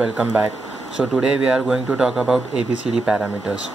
welcome back. So today we are going to talk about abcd parameters.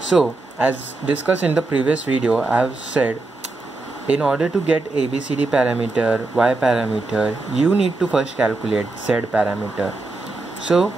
So as discussed in the previous video i have said in order to get abcd parameter y parameter you need to first calculate z parameter. So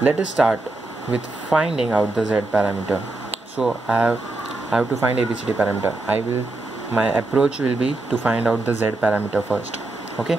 let us start with finding out the z parameter. So i have i have to find abcd parameter. I will my approach will be to find out the z parameter first. Okay?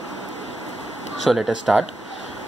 So let us start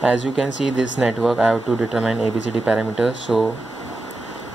as you can see this network I have to determine ABCD parameters. So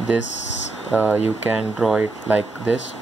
this uh, you can draw it like this.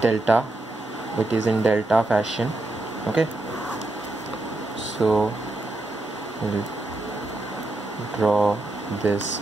Delta it is in delta fashion. Okay. So we'll draw this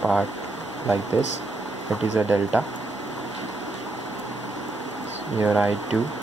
part like this. It is a delta. Here I2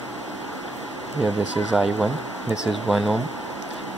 here this is I1 this is 1 ohm.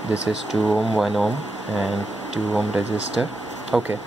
This is 2 ohm 1 ohm and 2 ohm resistor. Okay.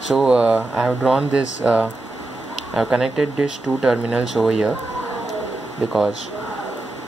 So uh, I have drawn this uh, I have connected these two terminals over here because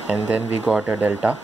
and then we got a delta.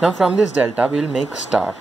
Now from this delta we will make star.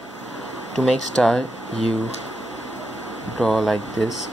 To make star you draw like this.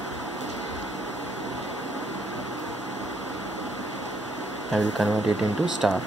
I will convert it into star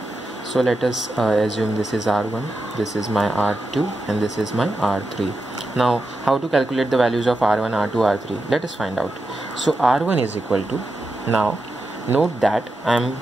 so let us uh, assume this is R1 this is my R2 and this is my R3 now how to calculate the values of R1 R2 R3 let us find out. So R1 is equal to now note that I'm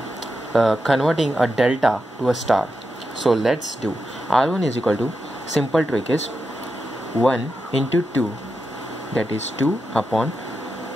uh, converting a delta to a star. So let's do. R1 is equal to simple trick is 1 into 2 that is 2 upon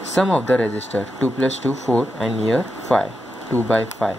sum of the resistor 2 plus 2 4 and here 5 2 by 5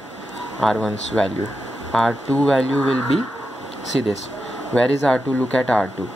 r1's value r2 value will be see this where is r2 look at r2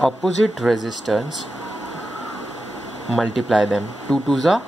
opposite resistance multiply them. 2 2s are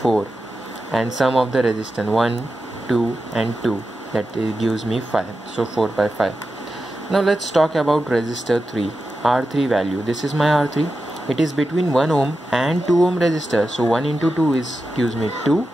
4 and sum of the resistance 1 2 and 2 that gives me 5 so 4 by 5 now let's talk about resistor 3 r3 value. This is my r3 it is between 1 ohm and 2 ohm resistor. So 1 into 2 is gives me 2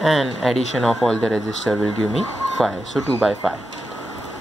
and addition of all the resistor will give me 5 so 2 by 5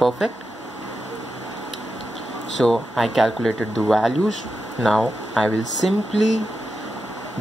perfect. So I calculated the values. Now I will simply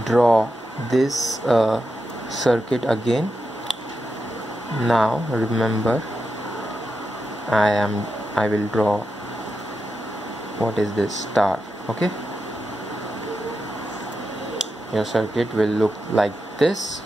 draw this uh, circuit again. Now remember I am I will draw what is this? Star. Okay? Your circuit will look like this.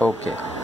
Okay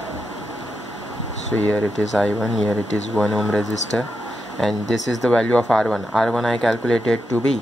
so here it is i1 here it is 1 ohm resistor. And this is the value of r1 r1 i calculated to be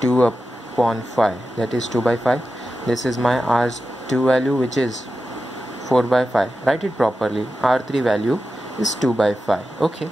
2 upon 5 that is 2 by 5 this is my r2 value which is 4 by 5 write it properly. R3 value is 2 by 5 okay.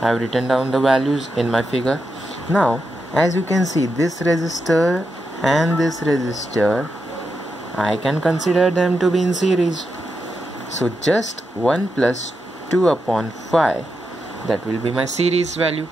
I have written down the values in my figure. Now as you can see this resistor and this resistor I can consider them to be in series so just 1 plus 2 upon 5 that will be my series value.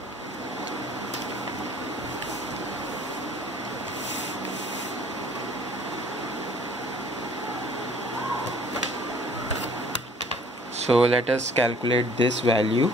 So let us calculate this value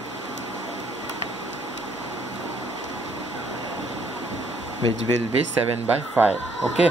which will be 7 by 5 okay?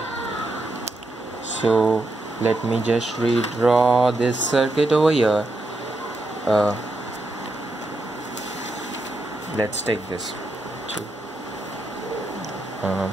So let me just redraw this circuit over here. Uh, let's take this. Uh,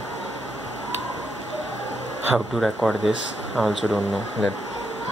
how to record this? I also don't know. Let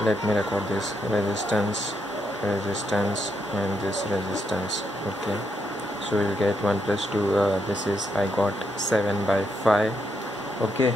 let me record this. Resistance resistance and this resistance. Okay. So we'll get 1 plus 2 uh, this is I got 7 by 5 okay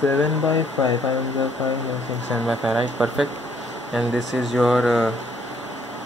7 by 5 5 by 5 6 7 by 5 right? Perfect. And this is your uh,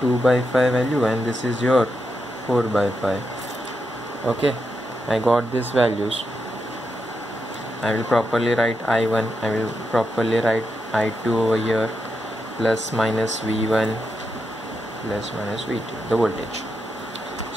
2 by 5 value and this is your 4 by 5 okay I got these values. I will properly write I1 I will properly write I2 over here plus minus V1 plus minus V2 the voltage.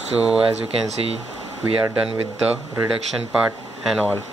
So as you can see we are done with the reduction part and all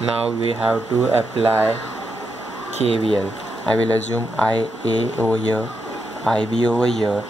now we have to apply KVL I will assume IA over here IB over here.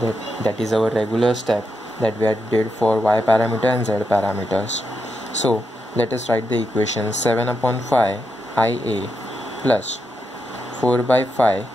That that is our regular step that we had did for y parameter and z parameters. So let us write the equation 7 upon 5 ia plus 4 by 5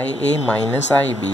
ia minus ib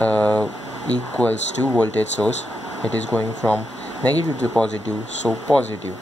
uh, equals to voltage source. It is going from negative to positive so positive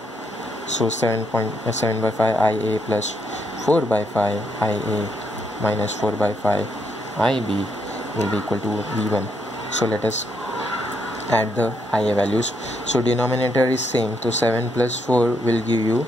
so uh, 7.7 by 5 ia plus 4 by 5 ia minus 4 by 5 ib will be equal to v1 so let us add the ia values. So denominator is same. So 7 plus 4 will give you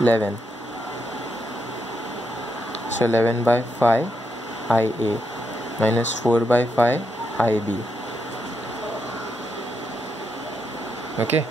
11 so 11 by 5 ia minus 4 by 5 ib okay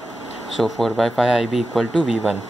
so 4 by 5 ib equal to v1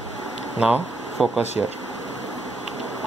now focus here.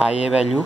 Ia value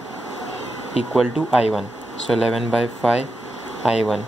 equal to i1 so 11 by 5 i1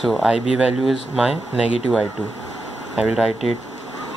so ib value is my negative i2 i will write it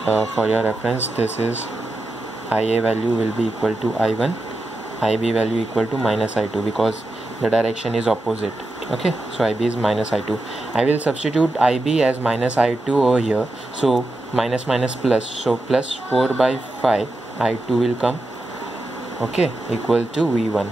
uh, for your reference. This is ia value will be equal to i1 ib value equal to minus i2 because the direction is opposite okay so ib is minus i2 i will substitute ib as minus i2 over here. So minus minus plus. So plus 4 by 5 i2 will come. Okay equal to v1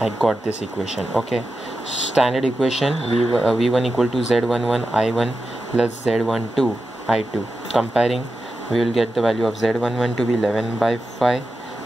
i got this equation. Okay standard equation v, uh, v1 equal to z11 i1 plus z12 i2 comparing we will get the value of z11 to be 11 by 5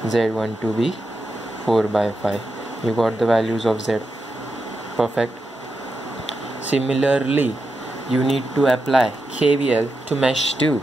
z1 to be 4 by 5 you got the values of z perfect. Similarly you need to apply kvl to mesh 2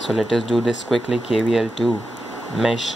so let us do this quickly. Kvl to mesh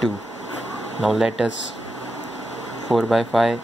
2 now let us 4 by 5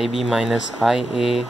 ib minus ia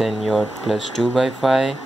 then your plus 2 by 5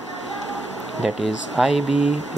that is ib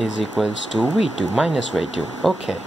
is equals to v2 minus v2 okay.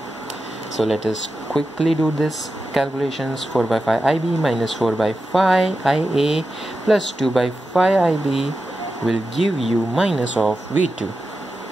So let us quickly do this calculations 4 by 5 ib minus 4 by 5 ia plus 2 by 5 ib will give you minus of v2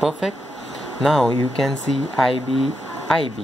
perfect? Now you can see ib ib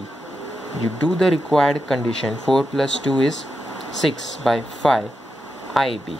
you do the required condition. 4 plus 2 is 6 by 5 ib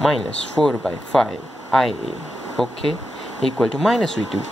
minus 4 by 5 ia okay? Equal to minus v2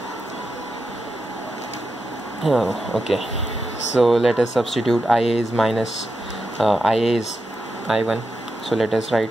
oh okay so let us substitute ia is minus uh, ia is i1 so let us write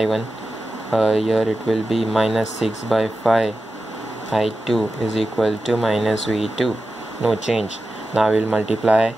i1 uh, here it will be minus 6 by 5 i2 is equal to minus v2 no change. Now I will multiply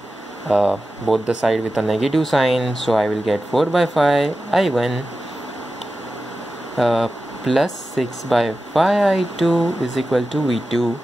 uh, both the side with a negative sign. So I will get 4 by 5 i1 uh, plus 6 by 5 i2 is equal to v2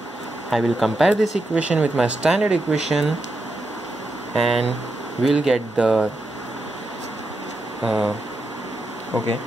I will compare this equation with my standard equation and we'll get the uh, okay.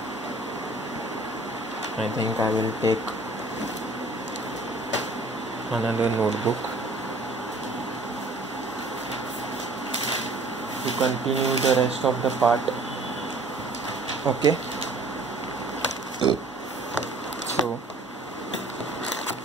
I think I will take another notebook to continue the rest of the part. Okay so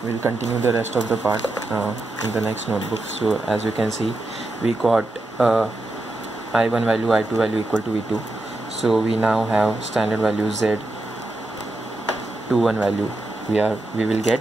we'll continue the rest of the part uh, in the next notebook. So as you can see we got uh, i1 value i2 value equal to v2 so we now have standard value z 21 value. We are we will get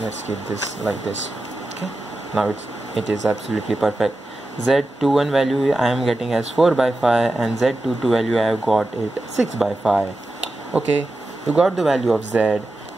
let's keep this like this. Okay. Now it's it is absolutely perfect. Z21 value i am getting as 4 by 5 and z22 value i have got it 6 by 5 okay you got the value of z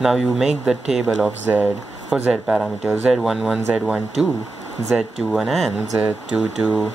now you make the table of z for z parameters z11 z12 z21 and z22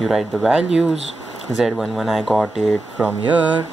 you write the values z11 I got it from here.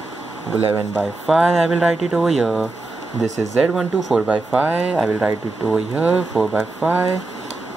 11 by 5 I will write it over here. This is z12 4 by 5 I will write it over here 4 by 5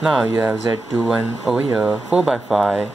now you have z21 over here 4 by 5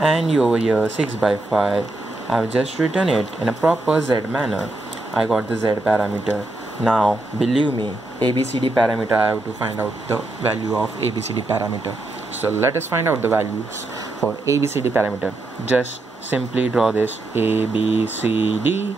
and you over here 6 by 5 I have just written it in a proper z manner. I got the z parameter now believe me abcd parameter I have to find out the value of abcd parameter. So let us find out the values for abcd parameter. Just simply draw this abcd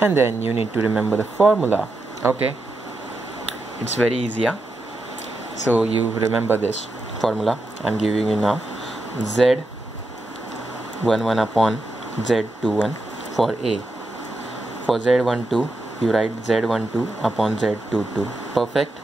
and then you need to remember the formula. Okay? It's very easy yeah? so you remember this formula. I'm giving you now. Z 11 upon z21 for a. For z12 you write z12 upon z22 perfect.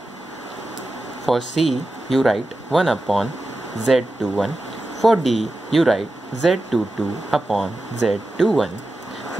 For c you write 1 upon z21 for d you write z22 upon z21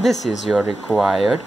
this is your required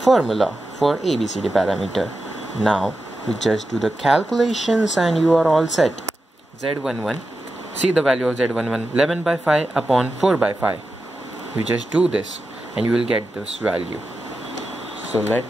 formula for abcd parameter. Now you just do the calculations and you are all set. Z11 see the value of z11 11 by 5 upon 4 by 5 you just do this and you will get this value so let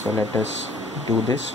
so let us do this.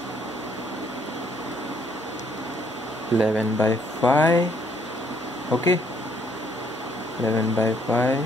11 by 5 okay. 11 by 5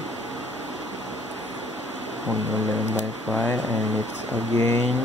11 by 5 and it's again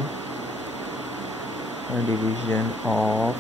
a division of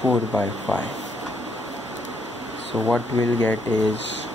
4 by 5 so what we'll get is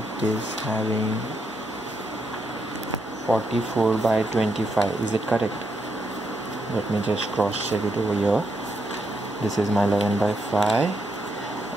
it is having 44 by 25 is it correct? Let me just cross check it over here. This is my 11 by 5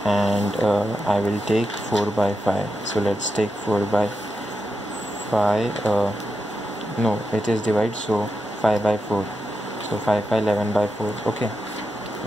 and uh, I will take 4 by 5 so let's take 4 by 5 uh, no it is divide so 5 by 4 so 5 by 11 by 4 okay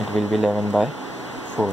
it will be 11 by 4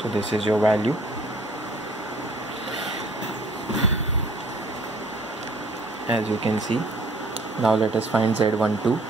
so this is your value. As you can see now let us find z12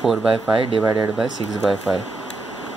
4 by 5 divided by 6 by 5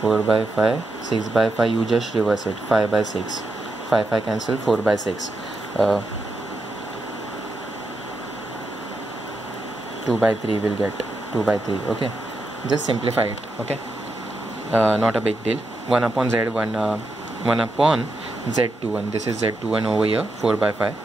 4 by 5 6 by 5 you just reverse it. 5 by 6 5 5 cancel 4 by 6 uh, 2 by 3 will get 2 by 3 okay? Just simplify it. Okay? Uh, not a big deal. 1 upon z1 uh, 1 upon z21 this is z21 over here 4 by 5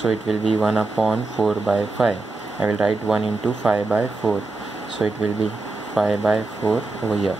so it will be 1 upon 4 by 5 I will write 1 into 5 by 4 so it will be 5 by 4 over here.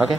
Okay?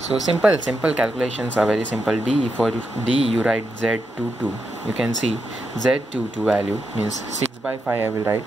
So simple simple calculations are very simple. D for d you write z22 you can see z22 value means 6 by 5 I will write.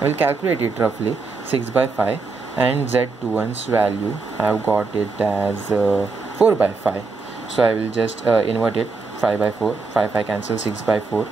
I will calculate it roughly. 6 by 5 and z21's value I have got it as uh, 4 by 5 so I will just uh, invert it. 5 by 4 5 5 cancel. 6 by 4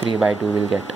3 by 2 will get.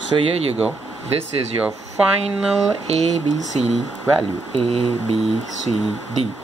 So here you go. This is your final ABCD value. ABCD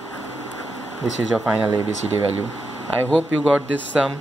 this is your final ABCD value. I hope you got this sum.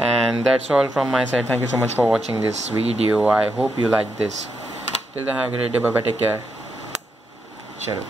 And that's all from my side. Thank you so much for watching this video. I hope you like this चलते हैं have great day bye bye take care चलो